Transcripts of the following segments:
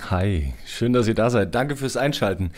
Hi, schön, dass ihr da seid. Danke fürs Einschalten.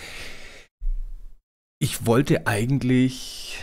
Ich wollte eigentlich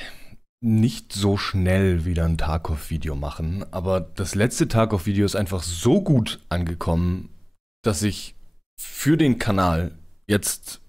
nicht so schnell wieder ein Tarkov-Video machen, aber das letzte Tarkov-Video ist einfach so gut angekommen, dass ich für den Kanal jetzt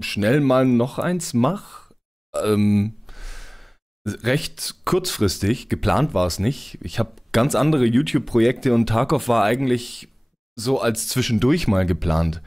schnell mal noch eins mache. Ähm, recht kurzfristig, geplant war es nicht. Ich habe ganz andere YouTube-Projekte und Tarkov war eigentlich so als zwischendurch mal geplant.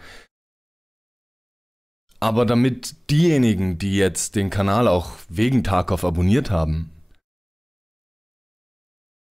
Aber damit diejenigen, die jetzt den Kanal auch wegen Tarkov abonniert haben,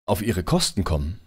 auf ihre Kosten kommen,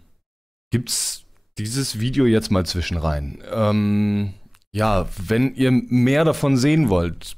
gibt's dieses Video jetzt mal zwischen rein. Ähm, ja, wenn ihr mehr davon sehen wollt,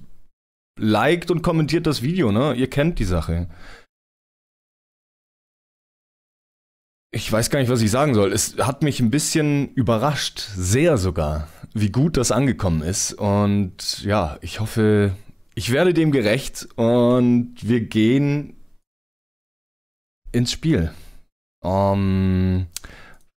liked und kommentiert das Video, ne? Ihr kennt die Sache. Ich weiß gar nicht, was ich sagen soll. Es hat mich ein bisschen überrascht, sehr sogar, wie gut das angekommen ist. Und ja, ich hoffe, ich werde dem gerecht und wir gehen ins Spiel. Um,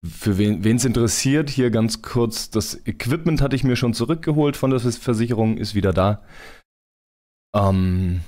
für wen es interessiert, hier ganz kurz, das Equipment hatte ich mir schon zurückgeholt von der Versicherung, ist wieder da. Um,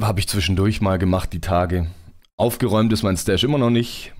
Habe ich zwischendurch mal gemacht, die Tage. Aufgeräumt ist mein Stash immer noch nicht.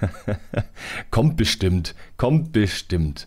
kommt bestimmt, kommt bestimmt.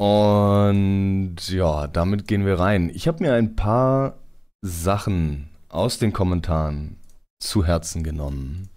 Und ja, damit gehen wir rein. Ich habe mir ein paar Sachen aus den Kommentaren zu Herzen genommen.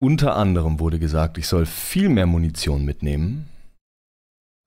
Unter anderem wurde gesagt, ich soll viel mehr Munition mitnehmen.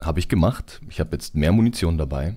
Habe ich gemacht. Ich habe jetzt mehr Munition dabei.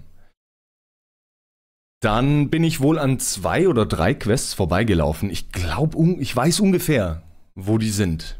Dann bin ich wohl an zwei oder drei Quests vorbeigelaufen. Ich glaube, ich weiß ungefähr, wo die sind.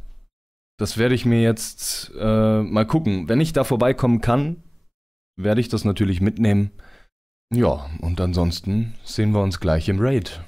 Das werde ich mir jetzt äh, mal gucken. Wenn ich da vorbeikommen kann, werde ich das natürlich mitnehmen. Ja, und ansonsten sehen wir uns gleich im Raid.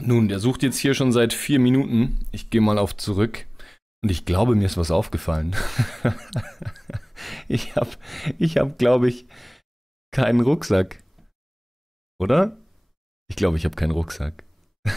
Nun, der sucht jetzt hier schon seit vier Minuten. Ich gehe mal auf zurück. Und ich glaube, mir ist was aufgefallen. ich habe, ich hab, glaube ich, keinen Rucksack. Oder? Ich glaube, ich habe keinen Rucksack.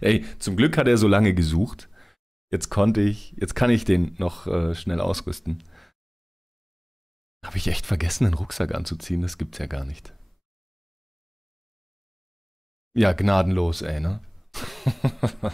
Ey, zum Glück hat er so lange gesucht. Jetzt konnte ich, jetzt kann ich den noch äh, schnell ausrüsten. Habe ich echt vergessen, einen Rucksack anzuziehen? Das gibt's ja gar nicht. Ja, gnadenlos, ey, ne?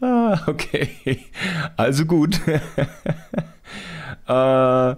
ah, okay. Also gut. äh,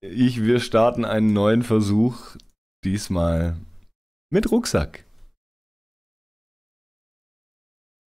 ich, wir starten einen neuen Versuch. Diesmal mit Rucksack.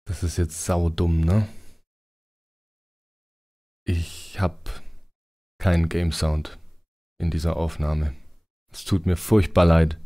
Das ist jetzt saudumm, ne? Ich hab keinen Game Sound in dieser Aufnahme. Es tut mir furchtbar leid.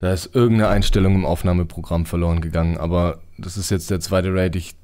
Da ist irgendeine Einstellung im Aufnahmeprogramm verloren gegangen, aber das ist jetzt der zweite Raid. Ich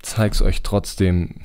zeig's euch trotzdem.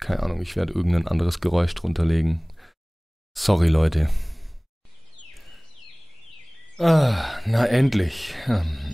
Keine Ahnung, ich werde irgendein anderes Geräusch drunter legen. Sorry, Leute. Ah, na endlich.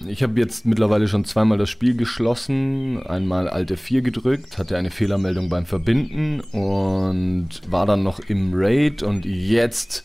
Ich habe jetzt mittlerweile schon zweimal das Spiel geschlossen, einmal Alte 4 gedrückt, hatte eine Fehlermeldung beim Verbinden und war dann noch im Raid und jetzt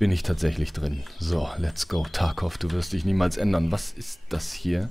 bin ich tatsächlich drin. So, let's go. Tarkov, du wirst dich niemals ändern. Was ist das hier?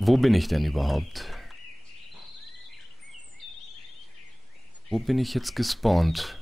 Wo bin ich denn überhaupt? Wo bin ich jetzt gespawnt?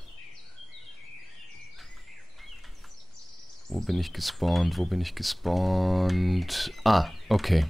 Wo bin ich gespawnt? Wo bin ich gespawnt? Ah, okay.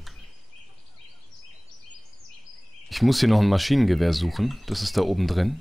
Ich muss hier noch ein Maschinengewehr suchen. Das ist da oben drin.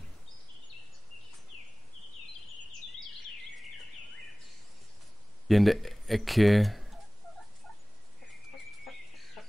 Hier in der Ecke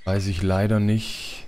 weiß ich leider nicht.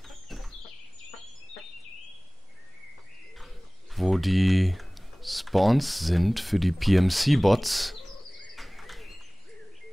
Wo die Spawns sind für die PMC-Bots,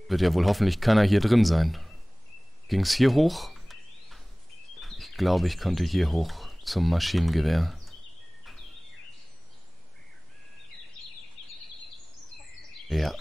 wird ja wohl hoffentlich keiner hier drin sein. Ging es hier hoch? Ich glaube, ich konnte hier hoch zum Maschinengewehr. Ja.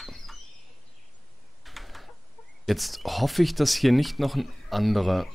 Jetzt hoffe ich, dass hier nicht noch ein anderer...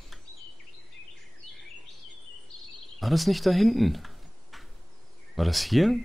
War das nicht da hinten? War das hier?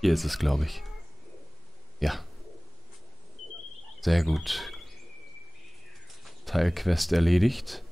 Hier ist es, glaube ich. Ja. Sehr gut. Teilquest erledigt.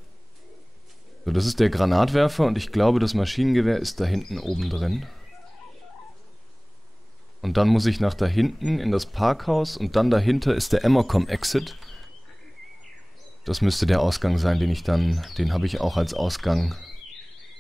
So, das ist der Granatwerfer und ich glaube, das Maschinengewehr ist da hinten oben drin. Und dann muss ich nach da hinten in das Parkhaus und dann dahinter ist der Emmercom Exit. Das müsste der Ausgang sein, den ich dann, den habe ich auch als Ausgang,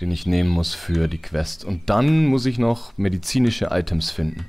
den ich nehmen muss für die Quest. Und dann muss ich noch medizinische Items finden.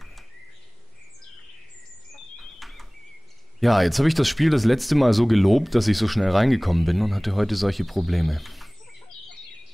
Ja, jetzt habe ich das Spiel das letzte Mal so gelobt, dass ich so schnell reingekommen bin und hatte heute solche Probleme.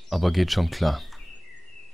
Aber geht schon klar.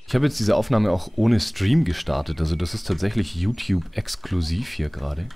Ich habe jetzt diese Aufnahme auch ohne Stream gestartet, also das ist tatsächlich YouTube-exklusiv hier gerade.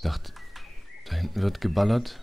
Dachte, da hinten wird geballert.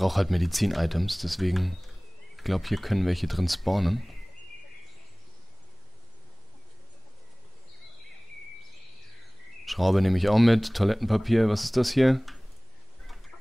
Brauche halt Medizin-Items, deswegen ich glaube, hier können welche drin spawnen. Schraube nehme ich auch mit. Toilettenpapier, was ist das hier?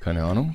Keine Ahnung.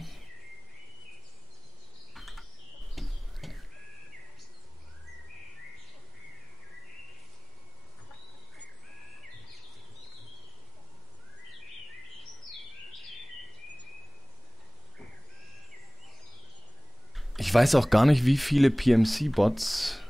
Ich weiß auch gar nicht, wie viele PMC-Bots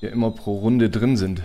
hier immer pro Runde drin sind.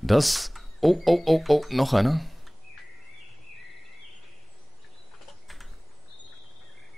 Das... Oh, oh, oh, oh, noch einer.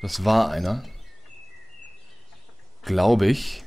Das war einer. Glaube ich.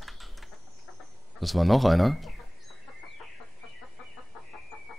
Das war noch einer.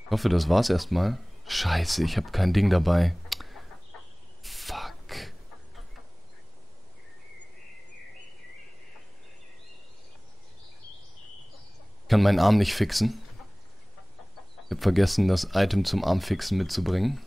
Ich hoffe, das war's erstmal. Scheiße, ich habe kein Ding dabei. Fuck. Ich kann meinen Arm nicht fixen. Ich habe vergessen, das Item zum Armfixen mitzubringen.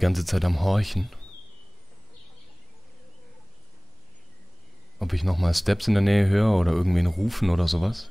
Ganze Zeit am Horchen. Ob ich nochmal Steps in der Nähe höre oder irgendwen rufen oder sowas.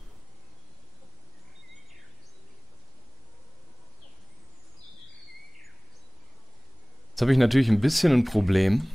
Jetzt habe ich natürlich ein bisschen ein Problem.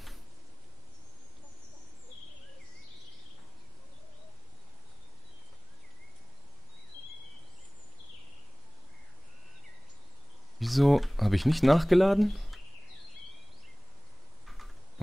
Wieso habe ich nicht nachgeladen?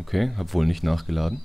Okay, hab wohl nicht nachgeladen.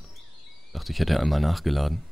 Dachte, ich hätte einmal nachgeladen.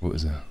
Wo ist er?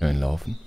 Ein Laufen.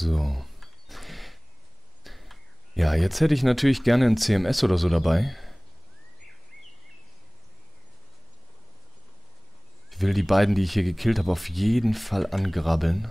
So. Ja, jetzt hätte ich natürlich gerne ein CMS oder so dabei. Ich will die beiden, die ich hier gekillt habe, auf jeden Fall angrabbeln.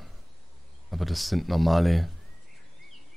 Aber das sind normale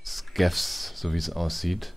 Scaffs, so wie es aussieht.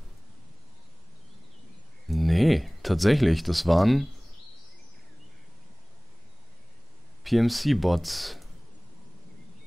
Nee, tatsächlich, das waren PMC-Bots.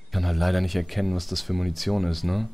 Ich kann halt leider nicht erkennen, was das für Munition ist, ne?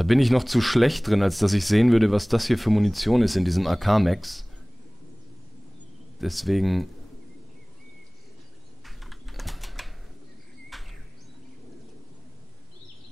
Da bin ich noch zu schlecht drin, als dass ich sehen würde, was das hier für Munition ist in diesem AK-Max. Deswegen...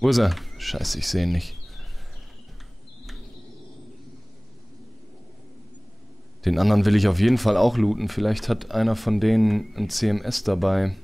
Wo ist er? Scheiße, ich sehe ihn nicht. Den anderen will ich auf jeden Fall auch looten. Vielleicht hat einer von denen ein CMS dabei.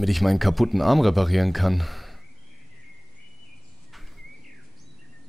damit ich meinen kaputten Arm reparieren kann.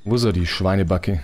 Wo ist er, die Schweinebacke?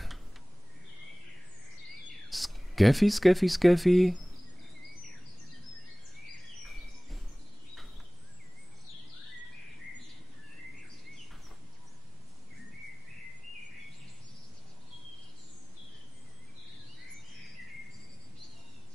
Scaffy, Scaffy, Scaffy?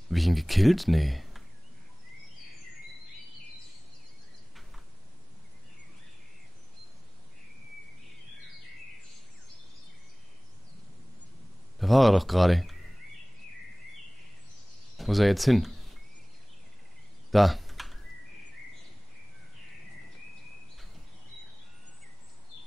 Hab ich ihn gekillt? Nee. Da war er doch gerade. Wo ist er jetzt hin? Da.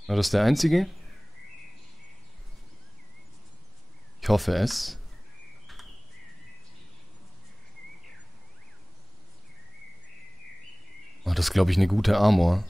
War das der einzige? Ich hoffe es. Oh, das ist, glaube ich, eine gute Armor.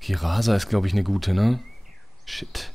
Kirasa ist, glaube ich, eine gute, ne? Shit.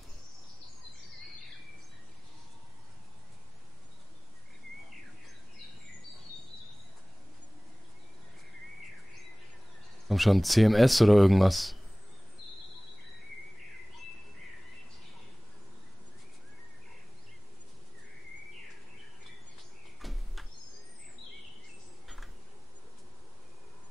Komm schon, CMS oder irgendwas.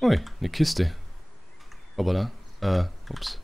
Ui, eine Kiste. Aber. Äh, ups.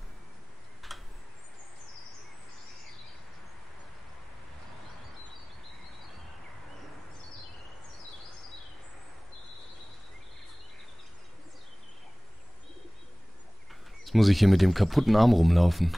Jetzt muss ich hier mit dem kaputten Arm rumlaufen.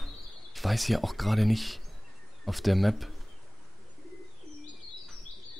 Ich weiß hier auch gerade nicht auf der Map,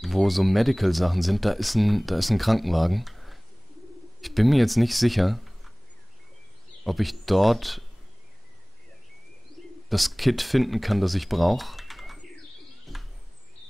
wo so Medical-Sachen sind. Da ist, ein, da ist ein Krankenwagen. Ich bin mir jetzt nicht sicher, ob ich dort das Kit finden kann, das ich brauche.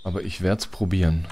Aber ich werde es probieren.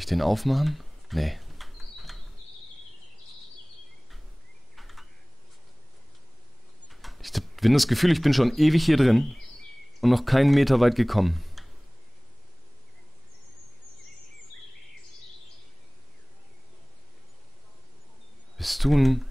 Ich den aufmachen? Nee. Ich bin das Gefühl, ich bin schon ewig hier drin und noch keinen Meter weit gekommen. Bist du ein...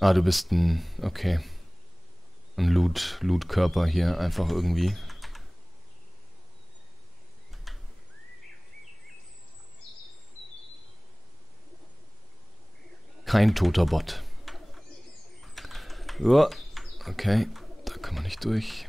Ah, du bist ein... Okay. Ein Loot, Loot-Körper hier, einfach irgendwie. Kein toter Bot. Ja, okay. Da kann man nicht durch.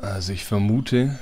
Also ich vermute,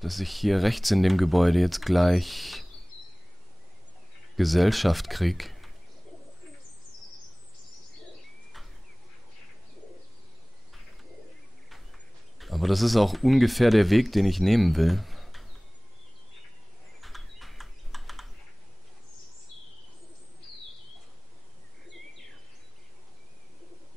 dass ich hier rechts in dem Gebäude jetzt gleich Gesellschaft krieg. Aber das ist auch ungefähr der Weg, den ich nehmen will.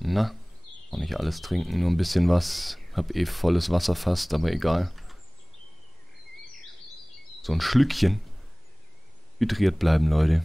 Na, auch nicht alles trinken, nur ein bisschen was. Hab eh volles Wasser fast, aber egal. So ein Schlückchen. Hydriert bleiben, Leute.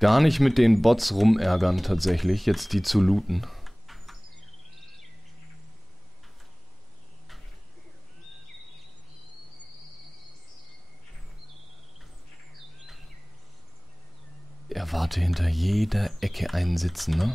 Gar nicht mit den Bots rumärgern tatsächlich, jetzt die zu looten. Erwarte hinter jeder Ecke einen sitzen, ne?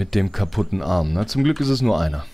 Mit dem kaputten Arm. Na, zum Glück ist es nur einer.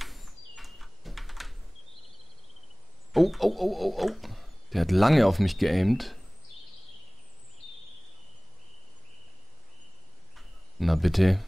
Oh, oh, oh, oh, oh. Der hat lange auf mich geaimt. Na bitte.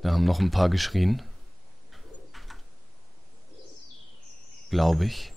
Da haben noch ein paar geschrien. Glaube ich.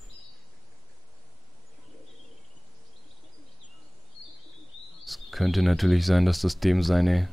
Es könnte natürlich sein, dass das dem seine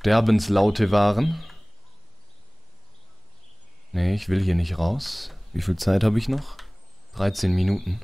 Sterbenslaute waren. Nee, ich will hier nicht raus. Wie viel Zeit habe ich noch? 13 Minuten.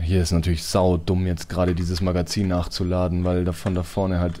Hier ist natürlich sau dumm, jetzt gerade dieses Magazin nachzuladen, weil davon da vorne halt,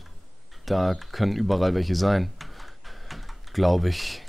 da können überall welche sein glaube ich.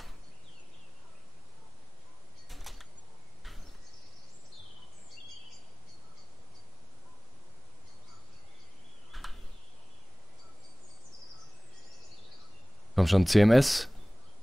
Komm schon, CMS.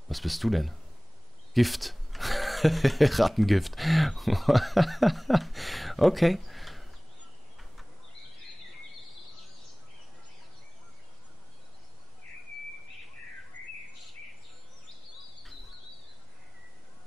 Was bist du denn? Gift. Rattengift. okay.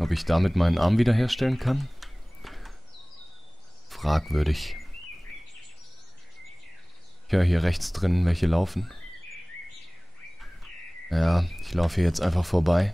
Ob ich damit meinen Arm wiederherstellen kann? Fragwürdig. Ich höre hier rechts drin welche laufen. Ja, ich laufe hier jetzt einfach vorbei.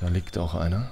Da liegt auch einer.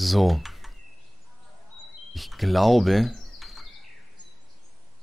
So. Ich glaube,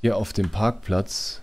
hier auf dem Parkplatz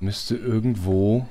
müsste irgendwo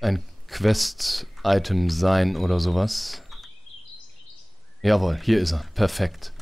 ein Quest-Item sein oder sowas. Jawohl, hier ist er. Perfekt.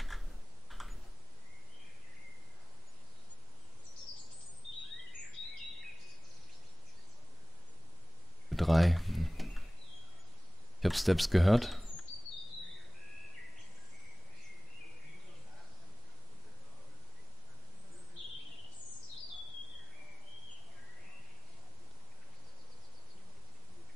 Drei. Ich habe Steps gehört.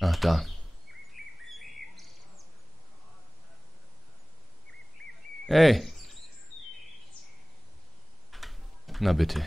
Ach, da. Hey. Na bitte.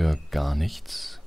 Für gar nichts.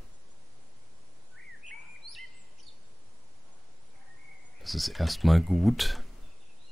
Das ist erstmal gut.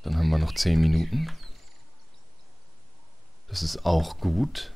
Dann haben wir noch 10 Minuten. Das ist auch gut.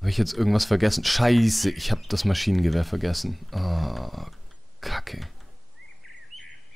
Habe ich jetzt irgendwas vergessen? Scheiße, ich habe das Maschinengewehr vergessen. Oh, Kacke.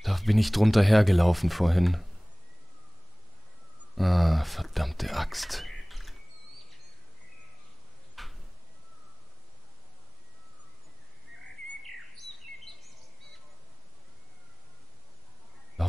Da bin ich drunter hergelaufen vorhin. Ah, verdammte Axt.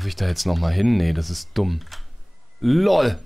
Laufe ich da jetzt nochmal hin? Nee, das ist dumm. LOL!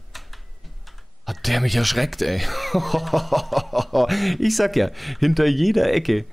Hat der mich erschreckt, ey. ich sag ja, hinter jeder Ecke,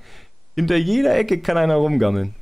hinter jeder Ecke kann einer rumgammeln.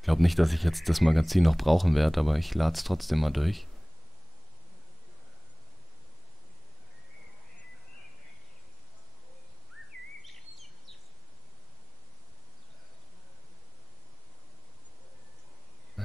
Ich glaube, nicht, dass ich jetzt das Magazin noch brauchen werde, aber ich lade es trotzdem mal durch.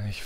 Ich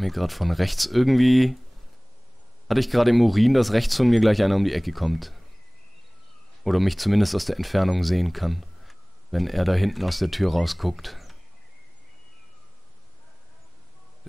mir gerade von rechts irgendwie... Hatte ich gerade im Urin, dass rechts von mir gleich einer um die Ecke kommt. Oder mich zumindest aus der Entfernung sehen kann. Wenn er da hinten aus der Tür rausguckt.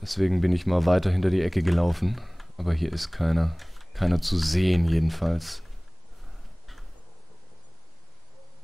Deswegen bin ich mal weiter hinter die Ecke gelaufen. Aber hier ist keiner. Keiner zu sehen jedenfalls.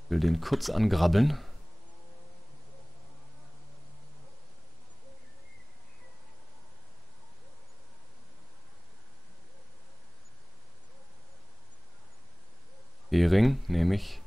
Ich will den kurz angrabbeln. Hering nehme ich.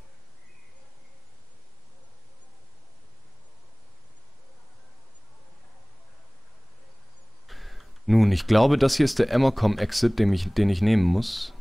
Nun, ich glaube, das hier ist der Emmercom-Exit, den ich, den ich nehmen muss.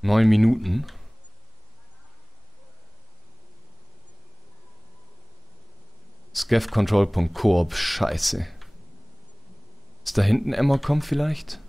Neun Minuten. Scavcontrol.coop, scheiße. Ist da hinten Emmercom vielleicht?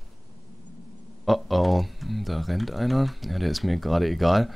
Oh oh, da rennt einer. Ja, der ist mir gerade egal.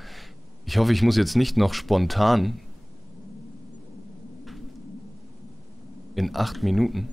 Ich hoffe, ich muss jetzt nicht noch spontan in acht Minuten.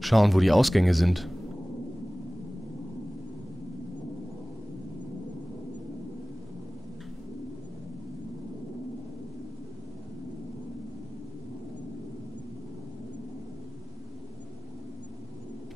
Schauen, wo die Ausgänge sind.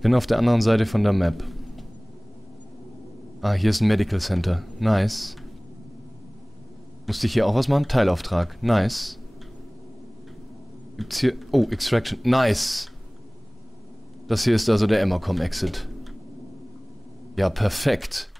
Bin auf der anderen Seite von der Map. Ah, hier ist ein Medical Center. Nice. Musste ich hier auch was machen? Teilauftrag. Nice. Gibt's hier... Oh, Extraction. Nice. Das hier ist also der Emmercom Exit. Ja, perfekt.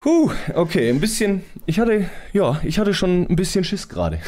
Puh, okay, ein bisschen... Ich hatte... Ja, ich hatte schon ein bisschen Schiss gerade.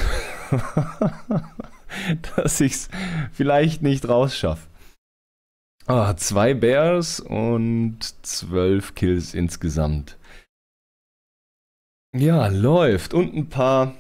Dass ich's vielleicht nicht rausschaffe. Ah, zwei Bears und zwölf Kills insgesamt. Ja, läuft. Und ein paar.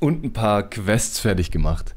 Und ein paar Quests fertig gemacht.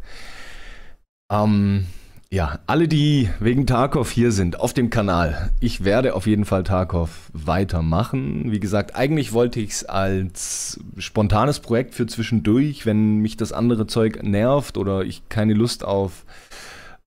Ähm, ja, alle, die wegen Tarkov hier sind, auf dem Kanal. Ich werde auf jeden Fall Tarkov weitermachen. Wie gesagt, eigentlich wollte ich es als spontanes Projekt für zwischendurch, wenn mich das andere Zeug nervt oder ich keine Lust auf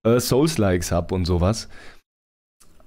äh, Souls-Likes habe und sowas.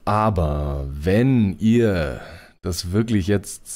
Aber wenn ihr das wirklich jetzt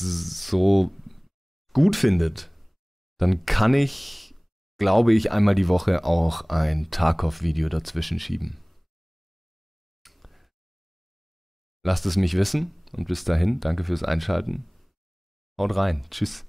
so gut findet, dann kann ich, glaube ich, einmal die Woche auch ein Tarkov-Video dazwischen schieben. Lasst es mich wissen und bis dahin, danke fürs Einschalten. Haut rein. Tschüss.